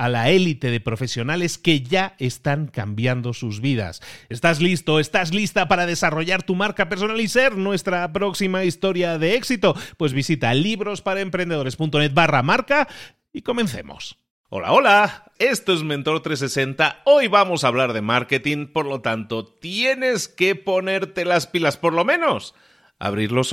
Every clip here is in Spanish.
a la élite de profesionales que ya están cambiando sus vidas. ¿Estás listo? ¿Estás lista para desarrollar tu marca personal y ser nuestra próxima historia de éxito? Pues visita librosparaemprendedores.net barra marca y comencemos. Hola, hola, esto es Mentor 360. Hoy vamos a hablar de marketing, por lo tanto, tienes que ponerte las pilas, por lo menos, abrir los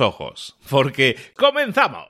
ojos, porque comenzamos.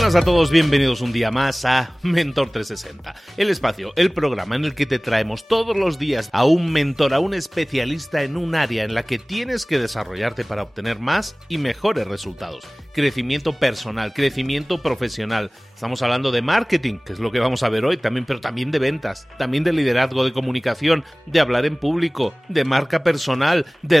A todos, bienvenidos un día más a Mentor 360, el espacio, el programa en el que te traemos todos los días a un mentor, a un especialista en un área en la que tienes que desarrollarte para obtener más y mejores resultados. Crecimiento personal, crecimiento profesional. Estamos hablando de marketing, que es lo que vamos a ver hoy también, pero también de ventas, también de liderazgo, de comunicación, de hablar en público, de marca personal, de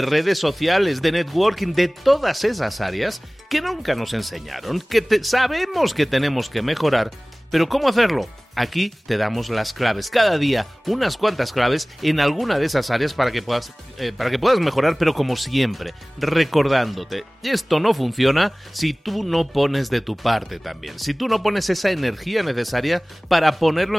redes sociales, de networking, de todas esas áreas que nunca nos enseñaron, que sabemos que tenemos que mejorar, pero ¿cómo hacerlo? Aquí te damos las claves. Cada día unas cuantas claves en alguna de esas áreas para que puedas, eh, para que puedas mejorar, pero como siempre, recordándote, esto no funciona si tú no pones de tu parte también. Si tú no pones esa energía necesaria para ponerlo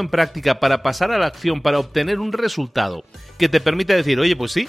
en práctica, para pasar a la acción, para obtener un resultado que te permita decir, oye, pues sí,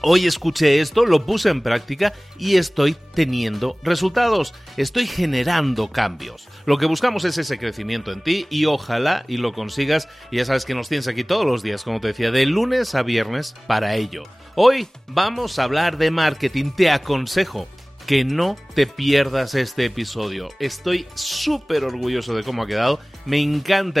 Hoy escuché esto, lo puse en práctica y estoy teniendo resultados, estoy generando cambios. Lo que buscamos es ese crecimiento en ti y ojalá y lo consigas. Y ya sabes que nos tienes aquí todos los días, como te decía, de lunes a viernes para ello. Hoy vamos a hablar de marketing, te aconsejo que no te pierdas este episodio. Estoy súper orgulloso de cómo ha quedado, me encanta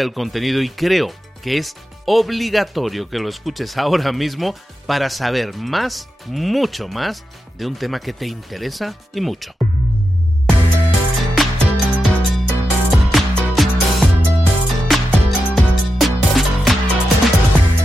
el contenido y creo que es obligatorio que lo escuches ahora mismo para saber más, mucho más, de un tema que te interesa y mucho.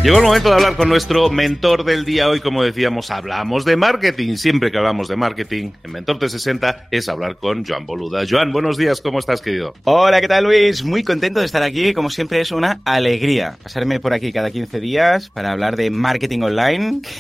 Llegó el momento de hablar con nuestro mentor del día. Hoy, como decíamos, hablamos de marketing. Siempre que hablamos de marketing en Mentor 360 es hablar con Joan Boluda. Joan, buenos días, ¿cómo estás, querido? Hola, ¿qué tal, Luis? Muy contento de estar aquí. Como siempre, es una alegría pasarme por aquí cada 15 días para hablar de marketing online.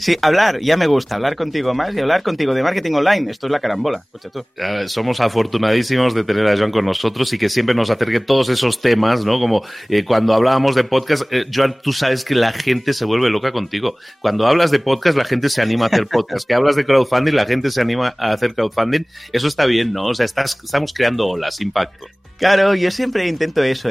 Sí, hablar, ya me gusta, hablar contigo más y hablar contigo de marketing online. Esto es la carambola. Escucha tú. somos afortunadísimos de tener a Joan con nosotros y que siempre nos acerque todos esos temas, ¿no? Como eh, cuando hablábamos de podcast, eh, Joan, tú sabes es que la gente se vuelve loca contigo. Cuando hablas de podcast, la gente se anima a hacer podcast. Que hablas de crowdfunding, la gente se anima a hacer crowdfunding. Eso está bien, ¿no? O sea, estamos creando olas, impacto. Claro, yo siempre intento eso,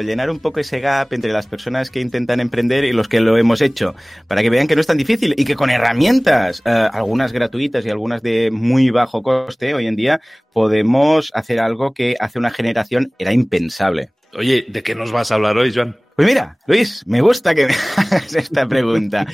llenar un poco ese gap entre las personas que intentan emprender y los que lo hemos hecho, para que vean que no es tan difícil y que con herramientas, eh, algunas gratuitas y algunas de muy bajo coste, hoy en día podemos hacer algo que hace una generación era impensable. Oye, ¿de qué nos vas a hablar hoy, Joan? Pues mira, Luis, me gusta que me hagas esta pregunta.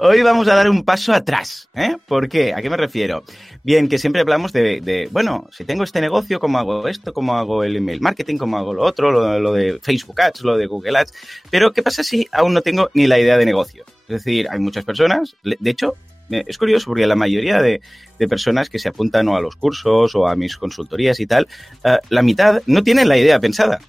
Hoy vamos a dar un paso atrás. ¿eh? ¿Por qué? ¿A qué me refiero? Bien, que siempre hablamos de, bueno, si tengo este negocio, ¿cómo hago esto? ¿Cómo hago el email marketing? ¿Cómo hago lo otro? Lo, lo de Facebook Ads, lo de Google Ads. Pero, ¿qué pasa si aún no tengo ni la idea de negocio? Es decir, hay muchas personas, de hecho, es curioso porque la mayoría de, personas que se apuntan o a los cursos o a mis consultorías y tal, eh, la mitad no tienen la idea pensada.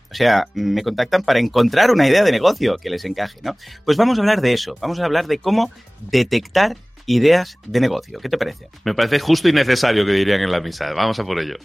O sea, me contactan para encontrar una idea de negocio que les encaje, ¿no? Pues vamos a hablar de eso. Vamos a hablar de cómo detectar ideas de negocio. ¿Qué te parece? Me parece justo y necesario que dirían en la misa. Vamos a por ello.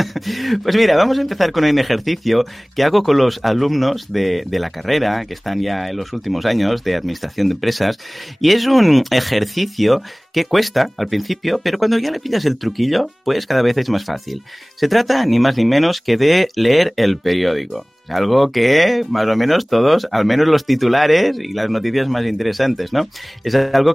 pues mira, vamos a empezar con un ejercicio que hago con los alumnos de, de, la carrera, que están ya en los últimos años de administración de empresas. Y es un ejercicio que cuesta al principio, pero cuando ya le pillas el truquillo, pues cada vez es más fácil. Se trata ni más ni menos que de leer el periódico. Algo que más o menos todos, al menos los titulares y las noticias más interesantes, ¿no? Es algo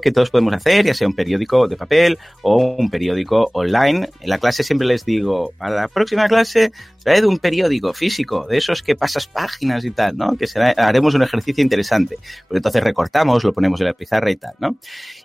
que todos podemos hacer, ya sea un periódico de papel o un periódico online. En la clase siempre les digo, para la próxima clase, traed un periódico físico, de esos que pasas páginas y tal, ¿no? Que será, haremos un ejercicio interesante. Pues entonces recortamos, lo ponemos en la pizarra y tal, ¿no?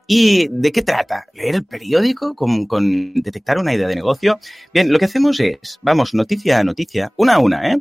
¿Y de qué trata? ¿Leer el periódico con, con detectar una idea de negocio? Bien, lo que hacemos es, vamos, noticia a noticia, una a una, ¿eh?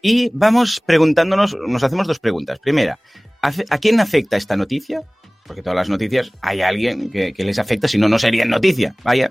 Y vamos preguntándonos, nos hacemos dos preguntas. Primera, ¿a quién afecta esta noticia? Porque todas las noticias hay alguien que, les afecta, si no, no serían noticia. Vaya,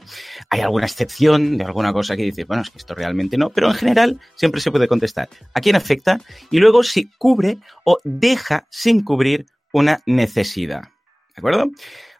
hay alguna excepción de alguna cosa que dice, bueno, es que esto realmente no, pero en general siempre se puede contestar. ¿A quién afecta? Y luego si cubre o deja sin cubrir una necesidad. ¿De acuerdo?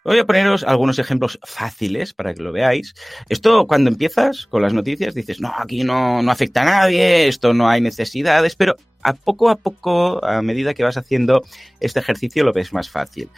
Voy a poneros algunos ejemplos fáciles para que lo veáis. Esto cuando empiezas con las noticias dices, no, aquí no, no afecta a nadie, esto no hay necesidades, pero a poco a poco, a medida que vas haciendo este ejercicio, lo ves más fácil.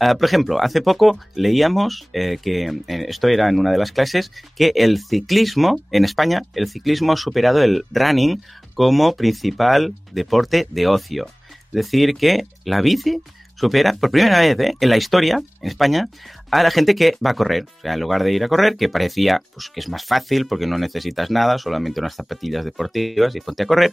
Uh, por ejemplo, hace poco leíamos eh, que, esto era en una de las clases, que el ciclismo, en España, el ciclismo ha superado el running como principal deporte de ocio. Es decir, que la bici supera por primera vez ¿eh? en la historia, en España, a la gente que va a correr. O sea, en lugar de ir a correr, que parecía pues, que es más fácil porque no necesitas nada, solamente unas zapatillas deportivas y ponte a correr,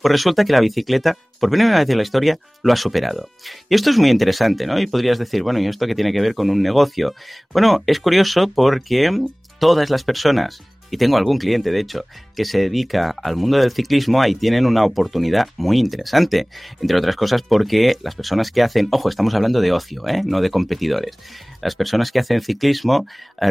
pues resulta que la bicicleta, por primera vez en la historia, lo ha superado. Y esto es muy interesante, ¿no? Y podrías decir, bueno, ¿y esto qué tiene que ver con un negocio? Bueno, es curioso porque todas las personas y tengo algún cliente, de hecho, que se dedica al mundo del ciclismo, ahí tienen una oportunidad muy interesante. Entre otras cosas porque las personas que hacen, ojo, estamos hablando de ocio, ¿eh? no de competidores. Las personas que hacen ciclismo, eh,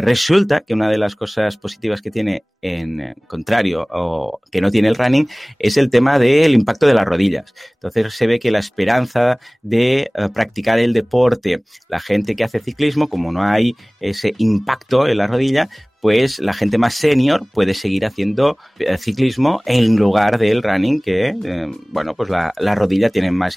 resulta que una de las cosas positivas que tiene en eh, contrario o que no tiene el running es el tema del impacto de las rodillas. Entonces se ve que la esperanza de practicar el deporte, la gente que hace ciclismo, como no hay ese impacto en la rodilla, pues la gente más senior puede seguir haciendo eh, ciclismo en lugar del running, que, eh, bueno, pues la, rodilla tiene más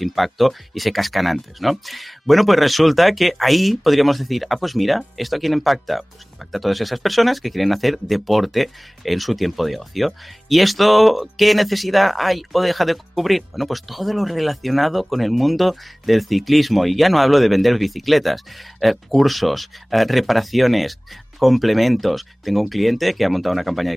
impacto y se cascan antes, ¿no? Bueno, pues resulta que ahí podríamos decir, ah, pues mira, ¿esto a quién impacta? Pues impacta a todas esas personas que quieren hacer deporte en su tiempo de ocio. ¿Y esto qué necesidad hay o deja de cubrir? Bueno, pues todo lo relacionado con el mundo del ciclismo. Y ya no hablo de vender bicicletas, eh, cursos, reparaciones, complementos. Tengo un cliente que ha montado una campaña de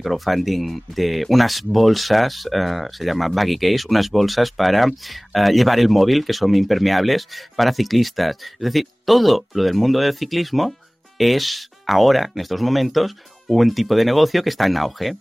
crowdfunding de unas bolsas, uh, se llama Baggy Case, unas bolsas para uh, llevar el móvil, que son impermeables, para ciclistas. Es decir, todo lo del mundo del ciclismo es ahora, en estos momentos, un tipo de negocio que está en auge.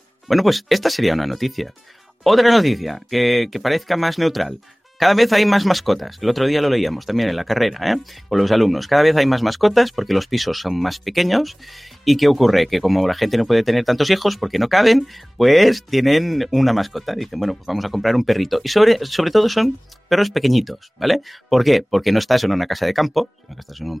Bueno, pues esta sería una noticia. Otra noticia que parezca más neutral. Cada vez hay más mascotas. El otro día lo leíamos también en la carrera, ¿eh? con los alumnos. Cada vez hay más mascotas porque los pisos son más pequeños. ¿Y qué ocurre? Que como la gente no puede tener tantos hijos porque no caben, pues tienen una mascota. Dicen, bueno, pues vamos a comprar un perrito. Y sobre, sobre todo son perros pequeñitos, ¿vale? ¿Por qué? Porque no estás en una casa de campo, sino que estás en un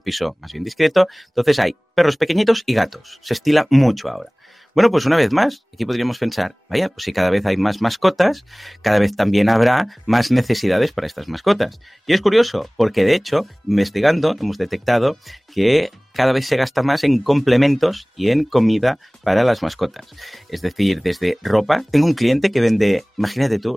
piso más bien discreto. Entonces hay perros pequeñitos y gatos. Se estila mucho ahora. Bueno, pues una vez más, aquí podríamos pensar, vaya, pues si cada vez hay más mascotas, cada vez también habrá más necesidades para estas mascotas. Y es curioso, porque de hecho, investigando, hemos detectado que cada vez se gasta más en complementos y en comida para las mascotas. Es decir, desde ropa. Tengo un cliente que vende, imagínate tú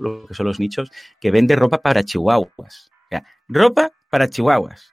lo que son los nichos, que vende ropa para chihuahuas. O sea, ropa para chihuahuas.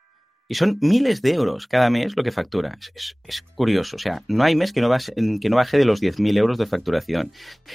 Y son miles de euros cada mes lo que factura. Es, es, curioso. O sea, no hay mes que no, baje, que no baje de los 10.000 euros de facturación.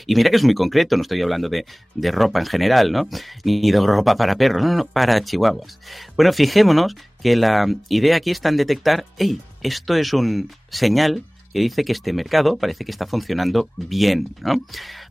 Y mira que es muy concreto, no estoy hablando de, de, ropa en general, ¿no? Ni de ropa para perros, no, no, para chihuahuas. Bueno, fijémonos que la idea aquí está en detectar, hey, esto es un señal que dice que este mercado parece que está funcionando bien.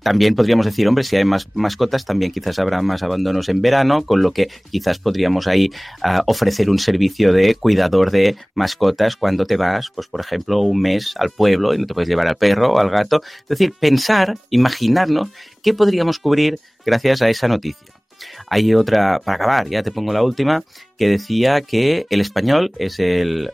También podríamos decir, hombre, si hay más mascotas, también quizás habrá más abandonos en verano, con lo que quizás podríamos ahí uh, ofrecer un servicio de cuidador de mascotas cuando te vas, pues por ejemplo, un mes al pueblo y no te puedes llevar al perro o al gato. Es decir, pensar, imaginarnos qué podríamos cubrir gracias a esa noticia. Hay otra, para acabar, ya te pongo la última, que decía que el español es el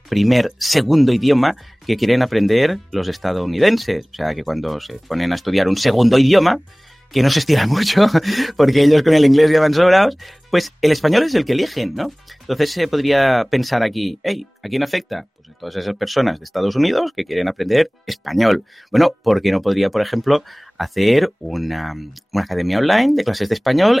primer segundo idioma que quieren aprender los estadounidenses. O sea, que cuando se ponen a estudiar un segundo idioma, que no se estira mucho, porque ellos con el inglés ya van sobrados, pues el español es el que eligen, ¿no? Entonces se podría pensar aquí, hey, ¿a quién afecta? Pues a todas esas personas de Estados Unidos que quieren aprender español. Bueno, ¿por qué no podría, por ejemplo, hacer una, una academia online de clases de español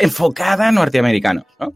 enfocada a norteamericanos, ¿no?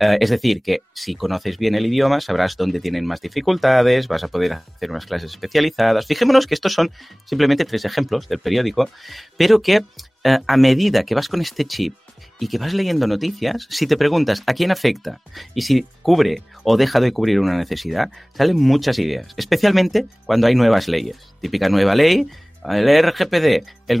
Uh, es decir, que si conoces bien el idioma, sabrás dónde tienen más dificultades, vas a poder hacer unas clases especializadas. Fijémonos que estos son simplemente tres ejemplos del periódico, pero que uh, a medida que vas con este chip y que vas leyendo noticias, si te preguntas a quién afecta y si cubre o deja de cubrir una necesidad, salen muchas ideas, especialmente cuando hay nuevas leyes. Típica nueva ley, el RGPD, el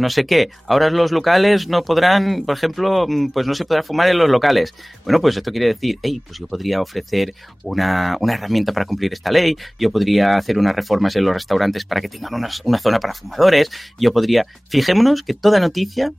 no sé qué. Ahora los locales no podrán, por ejemplo, pues no se podrá fumar en los locales. Bueno, pues esto quiere decir, hey, pues yo podría ofrecer una, una herramienta para cumplir esta ley, yo podría hacer unas reformas en los restaurantes para que tengan una, una zona para fumadores, yo podría... Fijémonos que toda noticia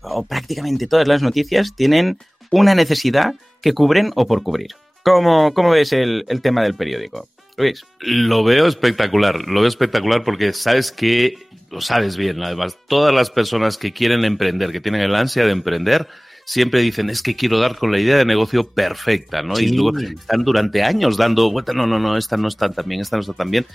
o prácticamente todas las noticias tienen una necesidad que cubren o por cubrir. ¿Cómo, cómo ves el, el, tema del periódico? Luis. Lo veo espectacular, lo veo espectacular porque sabes que, lo sabes bien, además, todas las personas que quieren emprender, que tienen el ansia de emprender, siempre dicen, es que quiero dar con la idea de negocio perfecta, ¿no? Sí. Y luego están durante años dando vuelta, no, no, no, esta no está tan bien, esta no está tan bien.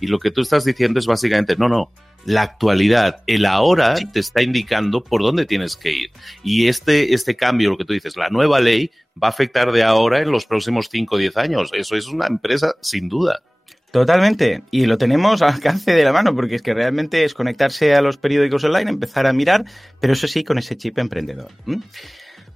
Y lo que tú estás diciendo es básicamente, no, no, la actualidad, el ahora sí. te está indicando por dónde tienes que ir. Y este, este cambio, lo que tú dices, la nueva ley va a afectar de ahora en los próximos 5 o 10 años. Eso es una empresa sin duda. Totalmente. Y lo tenemos al alcance de la mano, porque es que realmente es conectarse a los periódicos online, empezar a mirar, pero eso sí, con ese chip emprendedor.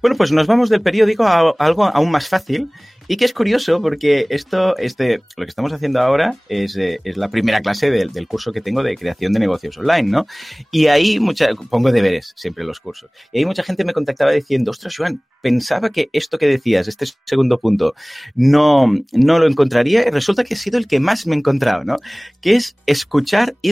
Bueno, pues nos vamos del periódico a algo aún más fácil y que es curioso porque esto, este, lo que estamos haciendo ahora es, eh, la primera clase del, del, curso que tengo de creación de negocios online, ¿no? Y ahí mucha, pongo deberes siempre en los cursos. Y ahí mucha gente me contactaba diciendo, ostras, Joan, pensaba que esto que decías, este segundo punto, no, no lo encontraría y resulta que ha sido el que más me he encontrado, ¿no? Que es escuchar y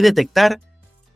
detectar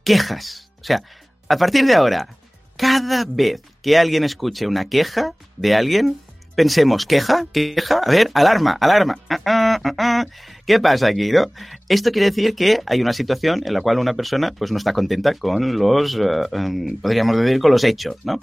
quejas. O sea, a partir de ahora, cada vez que alguien escuche una queja de alguien, pensemos, ¿queja? ¿Queja? A ver, alarma, alarma. Uh, uh, uh, ¿Qué pasa aquí, no? Esto quiere decir que hay una situación en la cual una persona pues no está contenta con los, um, podríamos decir, con los hechos, ¿no?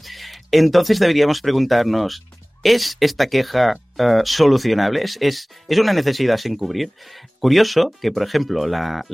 Entonces deberíamos preguntarnos, ¿Es esta queja uh, solucionable? ¿Es, ¿Es, ¿Es, una necesidad sin cubrir? Curioso que, por ejemplo, la,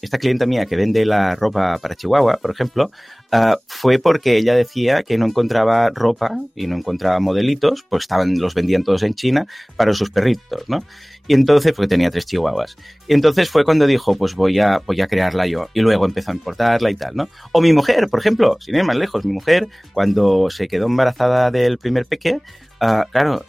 esta clienta mía que vende la ropa para Chihuahua, por ejemplo, uh, fue porque ella decía que no encontraba ropa y no encontraba modelitos, pues estaban, los vendían todos en China para sus perritos, ¿no? Y entonces, porque tenía tres chihuahuas. Y entonces fue cuando dijo, pues voy a, voy a crearla yo. Y luego empezó a importarla y tal, ¿no? O mi mujer, por ejemplo, sin ir más lejos, mi mujer, cuando se quedó embarazada del primer peque, Uh, claro,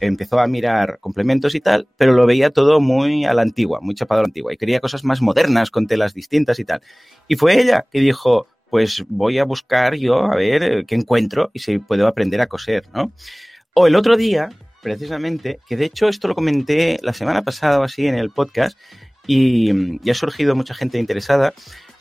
empezó a mirar complementos y tal, pero lo veía todo muy a la antigua, muy chapado a la antigua, y quería cosas más modernas, con telas distintas y tal. Y fue ella que dijo, pues voy a buscar yo a ver qué encuentro y si puedo aprender a coser, ¿no? O el otro día, precisamente, que de hecho esto lo comenté la semana pasada o así en el podcast, y, y ha surgido mucha gente interesada,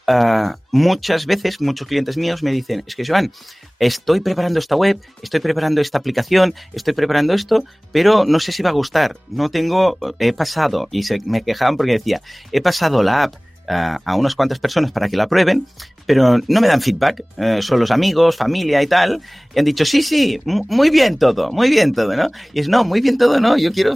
Uh, muchas veces, muchos clientes míos me dicen, es que Joan, estoy preparando esta web, estoy preparando esta aplicación, estoy preparando esto, pero no sé si va a gustar. No tengo, he pasado, y se, me quejaban porque decía, he pasado la app uh, a unas cuantas personas para que la prueben, pero no me dan feedback. Uh, son los amigos, familia y tal. Y han dicho, sí, sí, muy bien todo, muy bien todo, ¿no? Y es, no, muy bien todo, no, yo quiero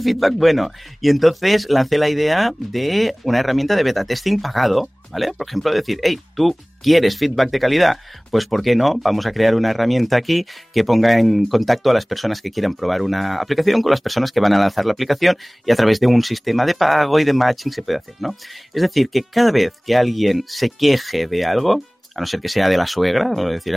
feedback bueno. Y entonces lancé la idea de una herramienta de beta testing pagado ¿vale? Por ejemplo, decir, hey, tú quieres feedback de calidad, pues ¿por qué no? Vamos a crear una herramienta aquí que ponga en contacto a las personas que quieran probar una aplicación con las personas que van a lanzar la aplicación y a través de un sistema de pago y de matching se puede hacer, ¿no? Es decir, que cada vez que alguien se queje de algo, a no ser que sea de la suegra, o decir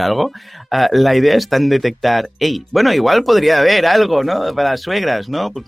algo, uh, la idea está en detectar, hey, bueno, igual podría haber algo, ¿no? Para las suegras, ¿no? Pues,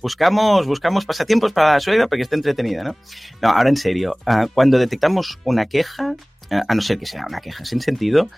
buscamos, buscamos pasatiempos para la suegra para que esté entretenida, ¿no? No, ahora en serio, uh, cuando detectamos una queja, uh, a no ser que sea una queja sin sentido,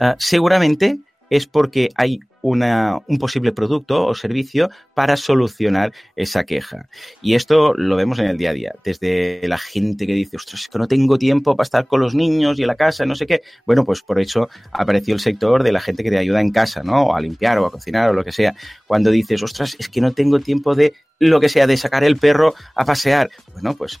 seguramente es porque hay una, un posible producto o servicio para solucionar esa queja. Y esto lo vemos en el día a día, desde la gente que dice, ostras, es que no tengo tiempo para estar con los niños y en la casa, no sé qué. Bueno, pues por eso apareció el sector de la gente que te ayuda en casa, ¿no? O a limpiar o a cocinar o lo que sea. Cuando dices, ostras, es que no tengo tiempo de lo que sea, de sacar el perro a pasear. Bueno, pues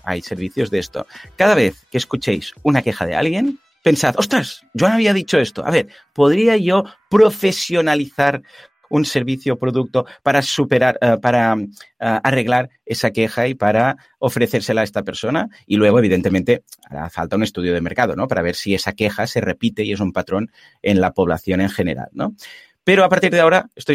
hay servicios de esto. Cada vez que escuchéis una queja de alguien, pensad, ostras, yo no había dicho esto. A ver, ¿podría yo profesionalizar un servicio o producto para superar, uh, para uh, arreglar esa queja y para ofrecérsela a esta persona. Y luego, evidentemente, hará falta un estudio de mercado, ¿no? Para ver si esa queja se repite y es un patrón en la población en general, ¿no? Pero a partir de ahora, estoy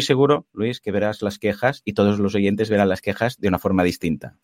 seguro, Luis, que verás las quejas y todos los oyentes verán las quejas de una forma distinta.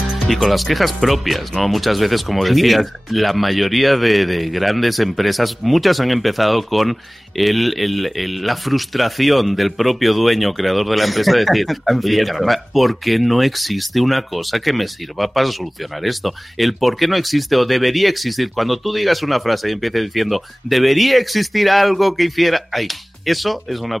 Y con las quejas propias, ¿no? Muchas veces, como decías, sí. la mayoría de, de, grandes empresas, muchas han empezado con el, el, el, la frustración del propio dueño, creador de la empresa, de decir, oye, caramba, ¿por qué no existe una cosa que me sirva para solucionar esto? El por qué no existe o debería existir. Cuando tú digas una frase y empieces diciendo, debería existir algo que hiciera... ¡Ay! Eso es una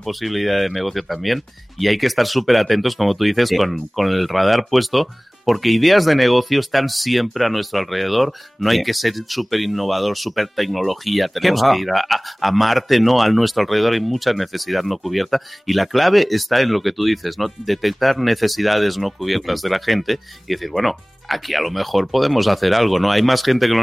posibilidad de negocio también y hay que estar súper atentos, como tú dices, sí. con, con el radar puesto, porque ideas de negocio están siempre a nuestro alrededor. No hay sí. que ser súper innovador, súper tecnología. Tenemos que ir a, a, a, Marte, no, a nuestro alrededor hay mucha necesidad no cubierta. Y la clave está en lo que tú dices, ¿no? Detectar necesidades no cubiertas de la gente y decir, bueno, aquí a lo mejor podemos hacer algo, ¿no? Hay más gente que lo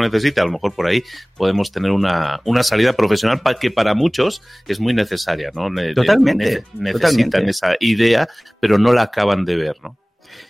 necesita, a lo mejor por ahí podemos tener una, una salida profesional para que para muchos es muy necesaria, ¿no? Totalmente. Ne necesitan totalmente. esa idea, pero no la acaban de ver, ¿no?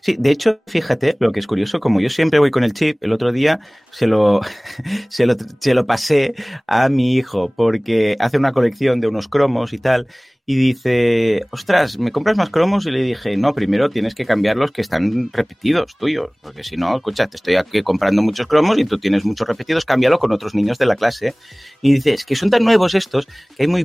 Sí, de hecho, fíjate, lo que es curioso, como yo siempre voy con el chip, el otro día se lo, se lo, se lo pasé a mi hijo porque hace una colección de unos cromos y tal, y dice, ostras, ¿me compras más cromos? Y le dije, no, primero tienes que cambiar los que están repetidos tuyos, porque si no, escucha, te estoy aquí comprando muchos cromos y tú tienes muchos repetidos, cámbialo con otros niños de la clase. Y dice, es que son tan nuevos estos que hay muy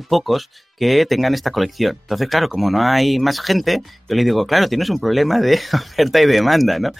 pocos que tengan esta colección. Entonces, claro, como no hay más gente, yo le digo, claro, tienes un problema de oferta y demanda, ¿no?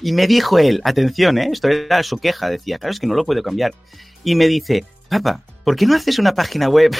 Y me dijo él, atención, ¿eh? esto era su queja, decía, claro, es que no lo puedo cambiar. Y me dice, papá, ¿por qué no haces una página web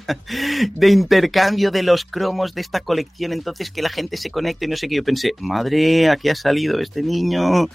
de intercambio de los cromos de esta colección? Entonces que la gente se conecte y no sé qué. Yo pensé, madre, aquí ha salido este niño.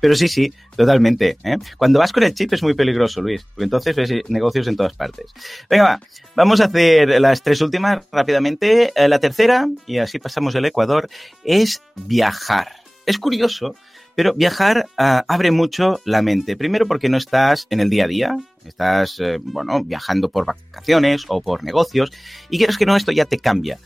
Pero sí, sí, totalmente. ¿eh? Cuando vas con el chip es muy peligroso, Luis, porque entonces ves negocios en todas partes. Venga, va, vamos a hacer las tres últimas rápidamente. Eh, la tercera, y así pasamos el Ecuador, es viajar. Es curioso, pero viajar uh, abre mucho la mente. Primero porque no estás en el día a día, estás, eh, bueno, viajando por vacaciones o por negocios y quieres que no, esto ya te cambia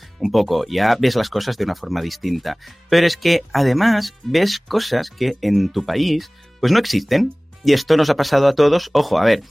un poco, ya ves las cosas de una forma distinta. Pero es que además ves cosas que en tu país pues no existen y esto nos ha pasado a todos. Ojo, a ver,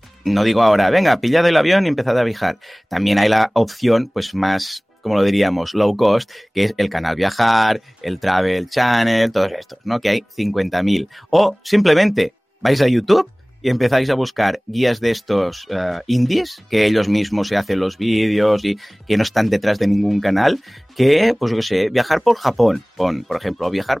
no digo ahora, venga, pillad el avión y empezad a viajar. También hay la opción pues más como lo diríamos, low cost, que es el canal Viajar, el Travel Channel, todos estos, ¿no? Que hay 50.000. O simplemente vais a YouTube y empezáis a buscar guías de estos uh, indies, que ellos mismos se hacen los vídeos y que no están detrás de ningún canal, que, pues yo qué sé, viajar por Japón, por ejemplo, o viajar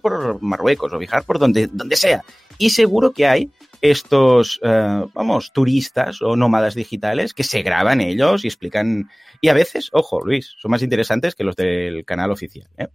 por Marruecos, o viajar por donde, donde sea. Y seguro que hay estos, uh, vamos, turistas o nómadas digitales que se graban ellos y explican. Y a veces, ojo, Luis, son más interesantes que los del canal oficial. ¿eh?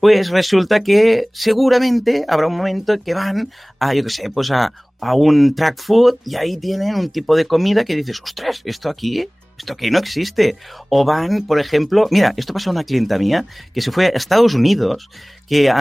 Pues resulta que seguramente habrá un momento que van a, yo qué sé, pues a, a un track food y ahí tienen un tipo de comida que dices, ostras, esto aquí esto aquí no existe. O van, por ejemplo, mira, esto pasó a una clienta mía que se fue a Estados Unidos que,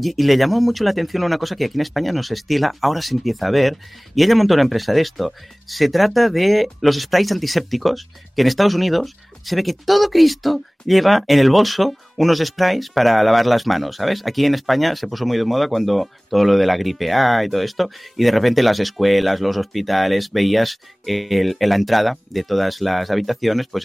y, y, le llamó mucho la atención una cosa que aquí en España no se estila, ahora se empieza a ver, y ella montó una empresa de esto. Se trata de los sprays antisépticos, que en Estados Unidos se ve que todo Cristo lleva en el bolso unos sprays para lavar las manos, ¿sabes? Aquí en España se puso muy de moda cuando todo lo de la gripe A y todo esto, y de repente las escuelas, los hospitales, veías en la entrada de todas las habitaciones, pues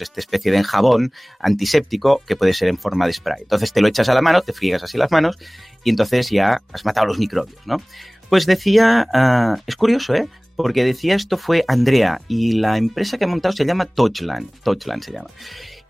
esta especie de enjabón antiséptico que puede ser en forma de spray. Entonces te lo echas a la mano, te friegas así las manos y entonces ya has matado los microbios, ¿no? Pues decía, uh, es curioso, ¿eh? Porque decía esto fue Andrea y la empresa que ha montado se llama Touchland, Touchland se llama.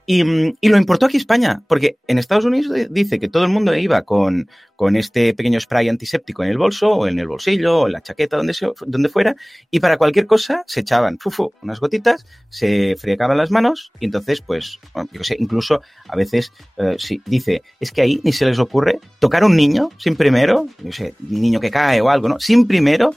Y, y, lo importó aquí España, porque en Estados Unidos dice que todo el mundo iba con, con, este pequeño spray antiséptico en el bolso, o en el bolsillo, o en la chaqueta, donde, donde fuera, y para cualquier cosa se echaban fufu, unas gotitas, se fregaban las manos, y entonces, pues, yo sé, incluso a veces eh, dice, es que ahí ni se les ocurre tocar a un niño sin primero, yo sé, niño que cae o algo, ¿no? Sin primero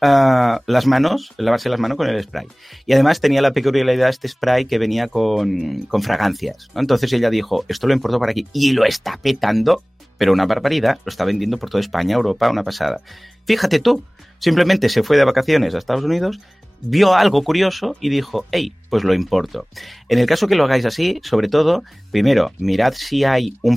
Las manos, lavarse las manos con el spray. Y además tenía la peculiaridad de este spray que venía con, con fragancias. Entonces ella dijo, esto lo importó para aquí y lo está petando, pero una barbaridad, lo está vendiendo por toda España, Europa, una pasada. Fíjate tú, simplemente se fue de vacaciones a Estados Unidos, vio algo curioso y dijo, hey, pues lo importo. En el caso que lo hagáis así, sobre todo, primero, mirad si hay un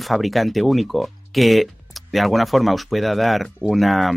fabricante único que de alguna forma os pueda dar una,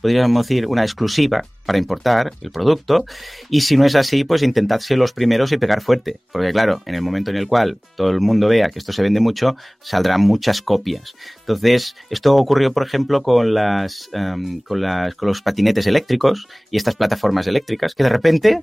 podríamos decir, una exclusiva para importar el producto. Y si no es así, pues intentad ser los primeros y pegar fuerte. Porque claro, en el momento en el cual todo el mundo vea que esto se vende mucho, saldrán muchas copias. Entonces, esto ocurrió, por ejemplo, con las, um, con las, con los patinetes eléctricos y estas plataformas eléctricas, que de repente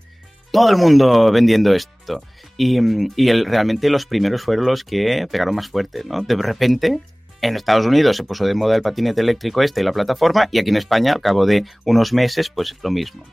todo el mundo vendiendo esto. Y, y realmente los primeros fueron los que pegaron más fuerte, ¿no? De repente en Estados Unidos se puso de moda el patinete eléctrico este y la plataforma, y aquí en España, al cabo de unos meses, pues lo mismo.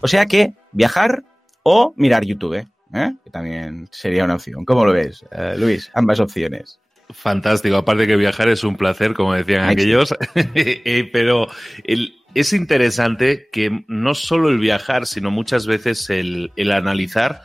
O sea que viajar o mirar YouTube, ¿eh? que también sería una opción. ¿Cómo lo ves, uh, Luis? Ambas opciones. Fantástico. Aparte que viajar es un placer, como decían Ay, aquellos. Sí. Pero el, es interesante que no solo el viajar, sino muchas veces el, el analizar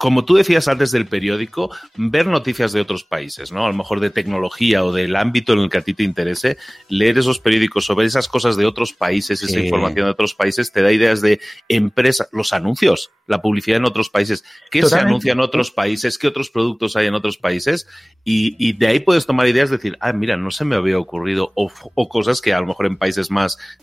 como tú decías antes del periódico, ver noticias de otros países, ¿no? A lo mejor de tecnología o del ámbito en el que a ti te interese, leer esos periódicos sobre esas cosas de otros países, esa sí. información de otros países, te da ideas de empresas, los anuncios, la publicidad en otros países, qué Totalmente. se anuncia en otros países, qué otros productos hay en otros países, y, y, de ahí puedes tomar ideas, decir, ah, mira, no se me había ocurrido, o, o cosas que a lo mejor en países más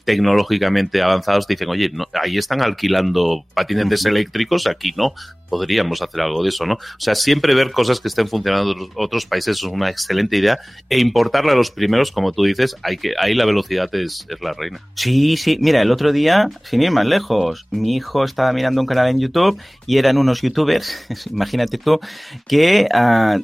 tecnológicamente avanzados te dicen, oye, no, ahí están alquilando patinetes uh -huh. eléctricos, aquí no, podríamos hacer algo de eso, ¿no? O sea, siempre ver cosas que estén funcionando en otros países es una excelente idea e importarla a los primeros, como tú dices, hay que, ahí la velocidad es, es, la reina. Sí, sí, mira, el otro día, sin ir más lejos, mi hijo estaba mirando un canal en YouTube y eran unos youtubers, imagínate tú, que uh,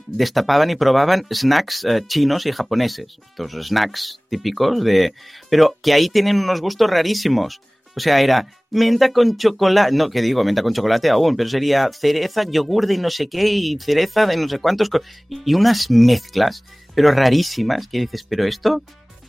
destapaban y probaban snacks uh, chinos y japoneses, estos snacks típicos de... pero que ahí tienen unos gustos rarísimos. O sea, era menta con chocolate, no, que digo, menta con chocolate aún, pero sería cereza, yogur de no sé qué y cereza de no sé cuántos, y unas mezclas, pero rarísimas, que dices, pero esto,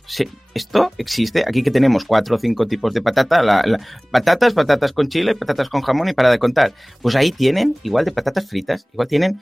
sí, esto existe. Aquí que tenemos cuatro o cinco tipos de patata, patatas, patatas con chile, patatas con jamón y para de contar. Pues ahí tienen, igual de patatas fritas, igual tienen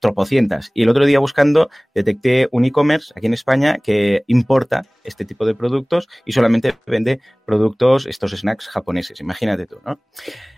tropocientas. Y el otro día buscando detecté un e-commerce aquí en España que importa este tipo de productos y solamente vende productos, estos snacks japoneses. Imagínate tú, ¿no?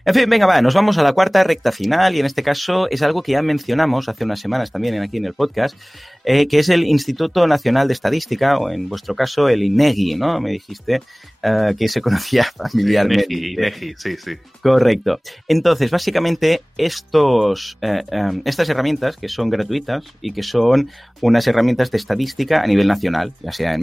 En fin, venga, va, nos vamos a la cuarta recta final y en este caso es algo que ya mencionamos hace unas semanas también aquí en el podcast, eh, que es el Instituto Nacional de Estadística o en vuestro caso el INEGI, ¿no? Me dijiste uh, que se conocía familiarmente. INEGI, INEGI, sí, sí. Correcto. Entonces, básicamente estos, uh, um, estas herramientas herramientas que son gratuitas y que son unas herramientas de estadística a nivel nacional, ya sea en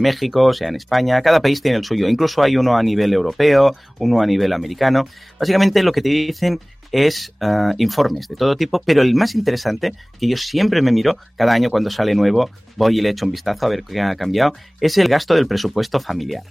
México, sea en España, cada país tiene el suyo, incluso hay uno a nivel europeo, uno a nivel americano. Básicamente lo que te dicen es uh, informes de todo tipo, pero el más interesante, que yo siempre me miro, cada año cuando sale nuevo, voy y le echo un vistazo a ver qué ha cambiado, es el gasto del presupuesto familiar.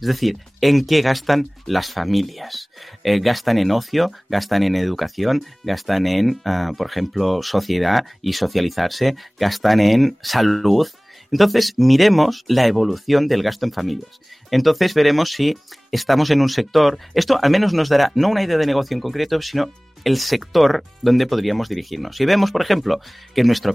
Es decir, ¿en qué gastan las familias? Eh, gastan en ocio, gastan en educación, gastan en, uh, por ejemplo, sociedad y socializarse, gastan en salud, entonces, miremos la evolución del gasto en familias. Entonces, veremos si estamos en un sector, esto al menos nos dará no una idea de negocio en concreto, sino el sector donde podríamos dirigirnos. Si vemos, por ejemplo, que en nuestro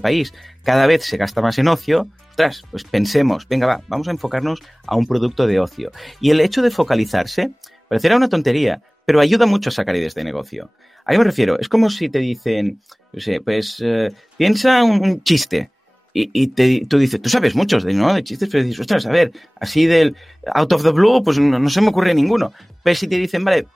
país cada vez se gasta más en ocio, tras, pues pensemos, venga, va, vamos a enfocarnos a un producto de ocio. Y el hecho de focalizarse parecerá una tontería, pero ayuda mucho a sacar ideas de negocio. A qué me refiero? Es como si te dicen, no sé, pues eh, piensa un, un chiste y, te, tú dices, tú sabes muchos de, ¿no? de chistes, pero dices, ostras, a ver, así del out of the blue, pues no, se me ocurre ninguno. Pero si te dicen, vale,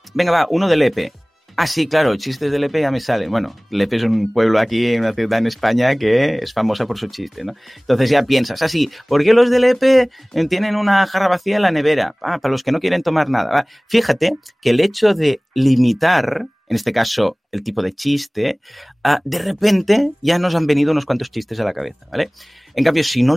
venga, va, uno de Lepe. Ah, sí, claro, chistes de Lepe ya me salen. Bueno, Lepe es un pueblo aquí, una ciudad en España que es famosa por su chiste, ¿no? Entonces ya piensas, así, ah, ¿por qué los de Lepe tienen una jarra vacía en la nevera? Ah, para los que no quieren tomar nada. Fíjate que el hecho de limitar en este caso el tipo de chiste, ah, de repente ya nos han venido unos cuantos chistes a la cabeza, ¿vale? En cambio, si no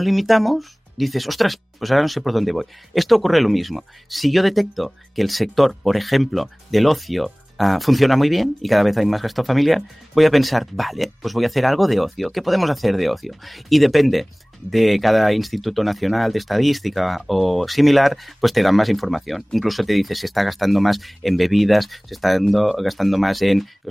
limitamos, dices, ostras, pues ahora no sé por dónde voy. Esto ocurre lo mismo. Si yo detecto que el sector, por ejemplo, del ocio Ah, funciona muy bien y cada vez hay más gasto familiar, voy a pensar, vale, pues voy a hacer algo de ocio. ¿Qué podemos hacer de ocio? Y depende de cada instituto nacional de estadística o similar, pues te dan más información. Incluso te dice si está gastando más en bebidas, se está gastando más en, no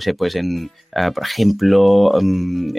sé, pues en, ah, por ejemplo, mm,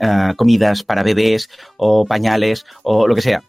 ah, comidas para bebés o pañales o lo que sea.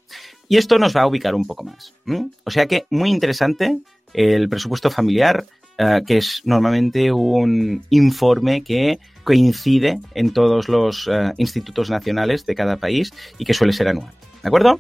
Y esto nos va a ubicar un poco más. O sea que muy interesante el presupuesto familiar eh, que es normalmente un informe que coincide en todos los eh, institutos nacionales de cada país y que suele ser anual. ¿De acuerdo?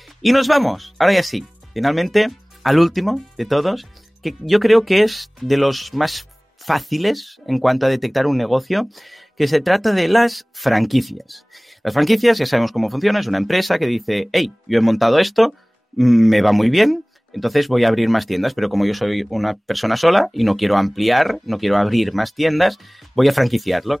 Y nos vamos, ahora ya sí, finalmente al último de todos, que yo creo que es de los más fáciles en cuanto a detectar un negocio, que se trata de las franquicias. Las franquicias, ya sabemos cómo funciona, es una empresa que dice, hey, yo he montado esto, me va muy bien, entonces voy a abrir más tiendas, pero como yo soy una persona sola y no quiero ampliar, no quiero abrir más tiendas, voy a franquiciarlo.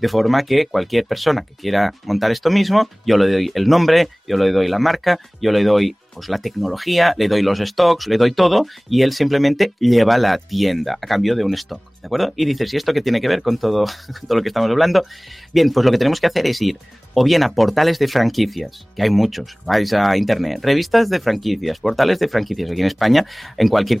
De forma que cualquier persona que quiera montar esto mismo, yo le doy el nombre, yo le doy la marca, yo le doy pues la tecnología, le doy los stocks, le doy todo y él simplemente lleva la tienda a cambio de un stock, ¿de acuerdo? Y dices, ¿y esto qué tiene que ver con todo, todo lo que estamos hablando? Bien, pues lo que tenemos que hacer es ir o bien a portales de franquicias, que hay muchos, vais a internet, revistas de franquicias, portales de franquicias. Aquí en España, en cualquier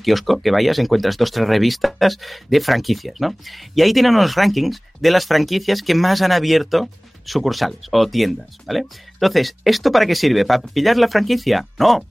kiosco que vayas, encuentras dos, tres revistas de franquicias, ¿no? Y ahí tienen unos rankings de las franquicias que más han abierto sucursales o tiendas, ¿vale? Entonces, ¿esto para qué sirve? ¿Para pillar la franquicia? No,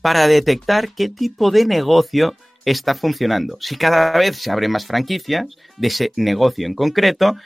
para detectar qué tipo de negocio está funcionando. Si cada vez se abren más franquicias de ese negocio en concreto,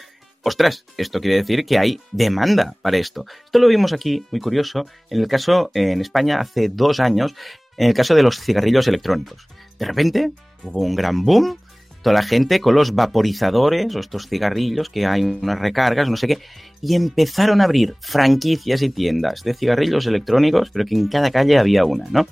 ostras, esto quiere decir que hay demanda para esto. Esto lo vimos aquí, muy curioso, en el caso en España hace dos años, en el caso de los cigarrillos electrónicos. De repente hubo un gran boom toda la gente con los vaporizadores o estos cigarrillos que hay unas recargas, no sé qué, y empezaron a abrir franquicias y tiendas de cigarrillos electrónicos, pero que en cada calle había una, ¿no?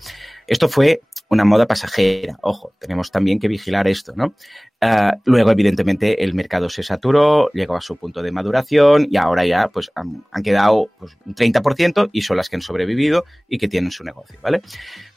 Esto fue una moda pasajera. Ojo, tenemos también que vigilar esto, ¿no? Ah, luego, evidentemente, el mercado se saturó, llegó a su punto de maduración y ahora ya pues, han, quedado pues, un 30% y son las que han sobrevivido y que tienen su negocio, ¿vale?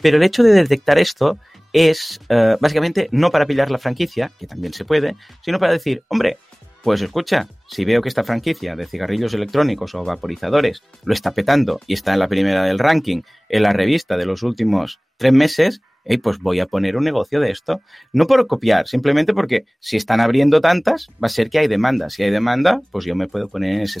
Pero el hecho de detectar esto es eh, básicamente no para pillar la franquicia, que también se puede, sino para decir, hombre, pues escucha, si veo que esta franquicia de cigarrillos electrónicos o vaporizadores lo está petando y está en la primera del ranking en la revista de los últimos tres meses, pues voy a poner un negocio de esto. No por copiar, simplemente porque si están abriendo tantas, va a ser que hay demanda. Si hay demanda, pues yo me puedo poner en ese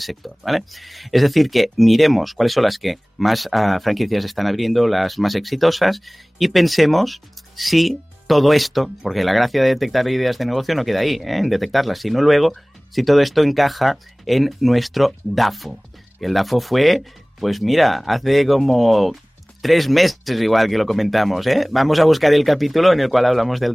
sector, ¿vale? Es decir, que miremos cuáles son las que más ah, franquicias están abriendo, las más exitosas, y pensemos si todo esto, porque la gracia de detectar ideas de negocio no queda ahí, ¿eh? en detectarlas, sino luego si todo esto encaja en nuestro DAFO. El DAFO fue, pues mira, hace como tres meses igual que lo comentamos. ¿eh? Vamos a buscar el capítulo en el cual hablamos del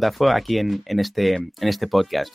DAFO aquí en, este, en este podcast.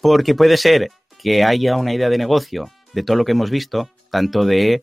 Porque puede ser que haya una idea de negocio de todo lo que hemos visto, tanto de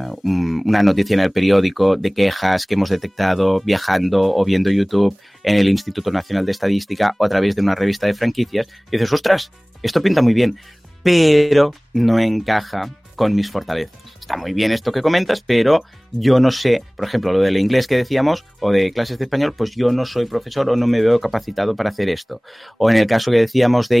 una noticia en el periódico de quejas que hemos detectado viajando o viendo YouTube en el Instituto Nacional de Estadística o a través de una revista de franquicias, y dices, ostras, esto pinta muy bien, pero no encaja con mis fortalezas. Está muy bien esto que comentas, pero yo no sé, por ejemplo, lo del inglés que decíamos o de clases de español, pues yo no soy profesor o no me veo capacitado para hacer esto. O en el caso que decíamos de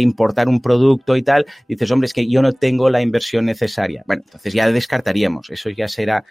importar un producto y tal, dices, hombre, es que yo no tengo la inversión necesaria. Bueno, entonces ya descartaríamos, eso ya será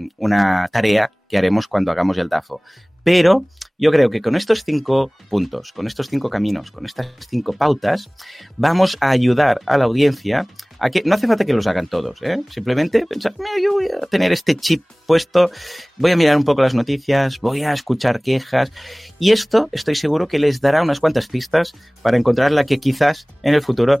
una tarea que haremos cuando hagamos el DAFO. Pero yo creo que con estos cinco puntos, con estos cinco caminos, con estas cinco pautas, vamos a ayudar a la audiencia a que no hace falta que los hagan todos, ¿eh? simplemente pensar, mira, yo voy a tener este chip puesto, voy a mirar un poco las noticias, voy a escuchar quejas y esto estoy seguro que les dará unas cuantas pistas para encontrar la que quizás en el futuro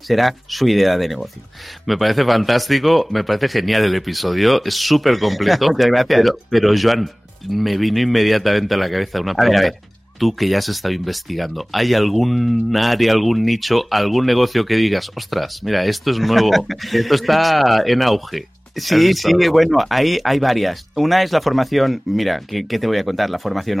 será su idea de negocio. Me parece fantástico, me parece genial el episodio, es súper completo. Muchas gracias. Pero, pero, Joan, me vino inmediatamente a la cabeza una pregunta. A ver, a ver tú que ya has estado investigando, ¿hay algún área, algún nicho, algún negocio que digas, ostras, mira, esto es nuevo, esto está en auge? Sí, sí, bueno, hay, hay varias. Una es la formación, mira, ¿qué, te voy a contar? La formación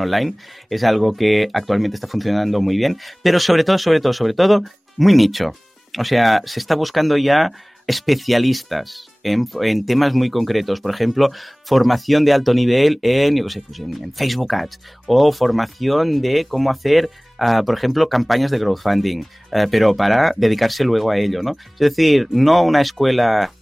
online es algo que actualmente está funcionando muy bien, pero sobre todo, sobre todo, sobre todo, muy nicho. O sea, se está buscando ya especialistas en, temas muy concretos. Por ejemplo, formación de alto nivel en, yo sé, pues en, Facebook Ads o formación de cómo hacer, uh, por ejemplo, campañas de crowdfunding, uh, pero para dedicarse luego a ello, ¿no? Es decir, no una escuela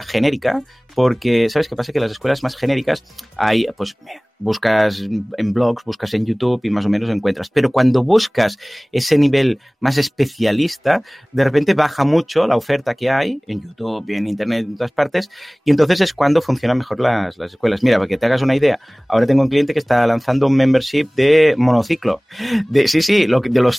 genérica, porque, ¿sabes qué pasa? Que las escuelas más genéricas hay, pues, buscas en blogs, buscas en YouTube y más o menos encuentras. Pero cuando buscas ese nivel más especialista, de repente baja mucho la oferta que hay en YouTube en Internet en todas partes y entonces es cuando funcionan mejor las, las escuelas. Mira, para que te hagas una idea, ahora tengo un cliente que está lanzando un membership de monociclo. De, sí, sí, de los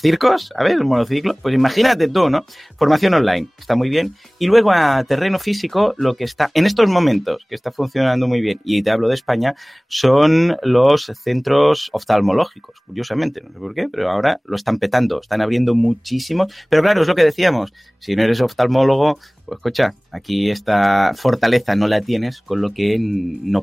circos, a ver, el monociclo, pues imagínate tú, ¿no? Formación online, está muy bien. Y luego a terreno físico, lo que está en estos momentos, que está funcionando muy bien, y te hablo de España, son los centros oftalmológicos, curiosamente, no sé por qué, pero ahora lo están petando, están abriendo muchísimo. Pero claro, es lo que decíamos, si no eres oftalmólogo, pues escucha, aquí esta fortaleza no la tienes, con lo que no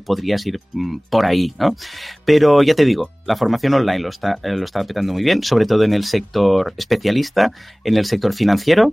podrías ir mm, por ahí, ¿no? Pero ya te digo, la formación online lo está, eh, lo está petando muy bien, sobre todo en el sector especialista, en el sector financiero,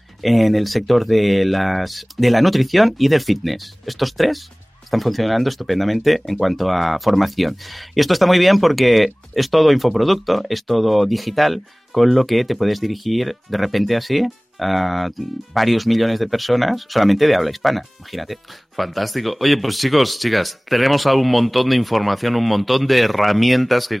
en el sector de, las, de la nutrición y del fitness. Estos tres están funcionando estupendamente en cuanto a formación. Y esto está muy bien porque es todo infoproducto, es todo digital, con lo que te puedes dirigir de repente así a varios millones de personas solamente de habla hispana, imagínate. Fantástico. Oye, pues chicos, chicas, tenemos un montón de información, un montón de herramientas que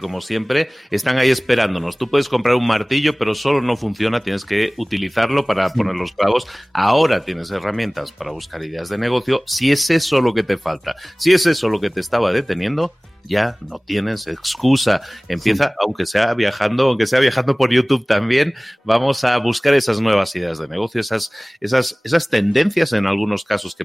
como siempre están ahí esperándonos. Tú puedes comprar un martillo, pero solo no funciona, tienes que utilizarlo para poner los clavos. Ahora tienes herramientas para buscar ideas de negocio. Si es eso lo que te falta, si es eso lo que te estaba deteniendo, ya no tienes excusa. Empieza, aunque sea viajando, aunque sea viajando por YouTube también, vamos a buscar esas nuevas ideas de negocio, esas, esas, esas tendencias en algunos casos que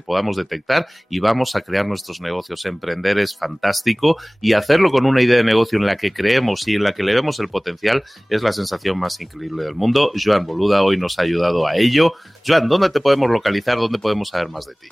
podamos detectar y vamos a crear nuestros negocios. Emprender es fantástico y hacerlo con una idea de negocio en la que creemos y en la que le vemos el potencial es la sensación más increíble del mundo. Joan Boluda hoy nos ha ayudado a ello. Joan, ¿dónde te podemos localizar? ¿Dónde podemos saber más de ti?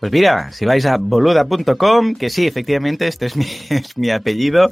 Pues mira, si vais a boluda.com, que sí, efectivamente, este es mi, mi apellido,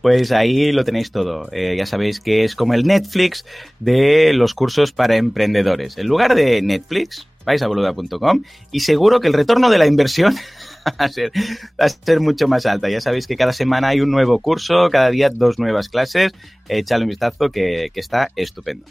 pues ahí lo tenéis todo. Eh, ya sabéis que es como el Netflix de los cursos para emprendedores. En lugar de Netflix, vais a boluda.com y seguro que el retorno de la inversión va a, ser, va a ser mucho más alta. Ya sabéis que cada semana hay un nuevo curso, cada día dos nuevas clases. Echadle un vistazo que, que está estupendo.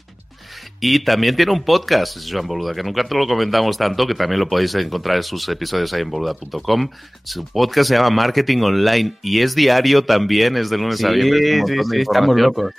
Y también tiene un podcast, Joan Boluda, que nunca te lo comentamos tanto, que también lo podéis encontrar en sus episodios ahí en boluda.com. Su podcast se llama Marketing Online y es diario también, es de lunes a viernes. Sí, sí, estamos locos.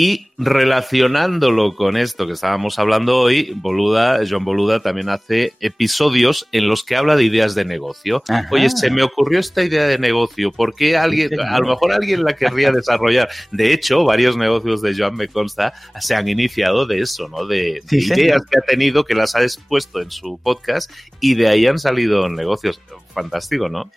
Y relacionándolo con esto que estábamos hablando hoy, Boluda, John Boluda también hace episodios en los que habla de ideas de negocio. Oye, se me ocurrió esta idea de negocio, ¿por qué alguien, a lo mejor alguien la querría desarrollar? De hecho, varios negocios de Joan, me consta, se han iniciado de eso, ¿no? De, ideas que ha tenido, que las ha expuesto en su podcast y de ahí han salido negocios fantástico, ¿no?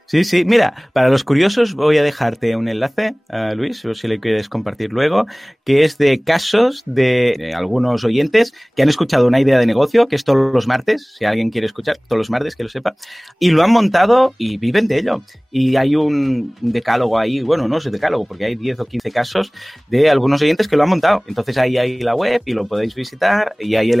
Sí, sí. Mira, para los curiosos voy a dejarte un enlace, uh, Luis, si le quieres compartir luego, que es de casos de, algunos oyentes que han escuchado una idea de negocio, que es todos los martes, si alguien quiere escuchar, todos los martes, que lo sepa, y lo han montado y viven de ello. Y hay un decálogo ahí, bueno, no es decálogo, porque hay 10 o 15 casos de algunos oyentes que lo han montado. Entonces ahí hay la web y lo podéis visitar y hay el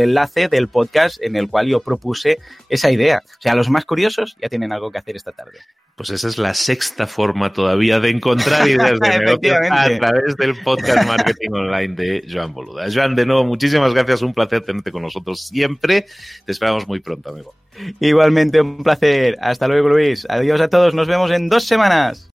enlace del podcast en el cual yo propuse esa idea. O sea, los más curiosos ya tienen algo que hacer esta tarde. Pues esa es la sexta forma todavía de encontrar ideas de negocio a través del podcast Marketing Online de Joan Boluda. Joan, de nuevo, muchísimas gracias. Un placer tenerte con nosotros siempre. Te esperamos muy pronto, amigo. Igualmente, un placer. Hasta luego, Luis. Adiós a todos. Nos vemos en dos semanas.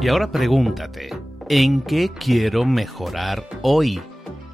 Y ahora pregúntate, ¿en qué quiero mejorar hoy?